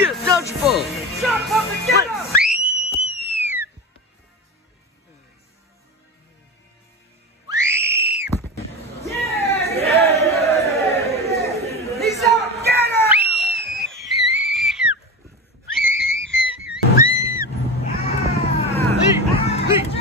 Yeah, dodgeball. Shut up and get up!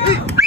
He's.